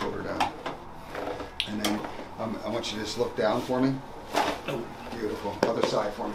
shoulder down. And then um, I want you to just look down for me. Oh, Beautiful. Other side for me.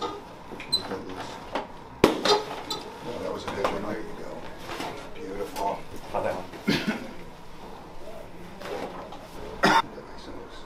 Look at this. Oh, that was a big one. There you go. Beautiful. how that one? Nice and loose.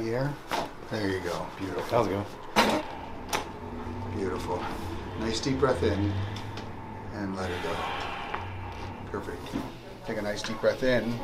Here. There you go. Beautiful. How's it going? Beautiful. Nice deep breath in and let it go. Perfect. Take a nice deep breath in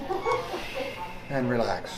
and relax.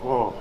Whoa.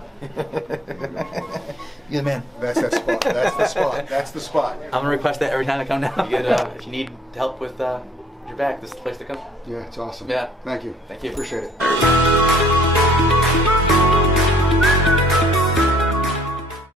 Good man. That's that spot. That's the spot. That's the spot. I'm gonna request that every time I come down. You get, uh, if you need help with uh, your back, this is the place to come. Yeah, it's awesome. Yeah. Thank you. Thank you. Appreciate it.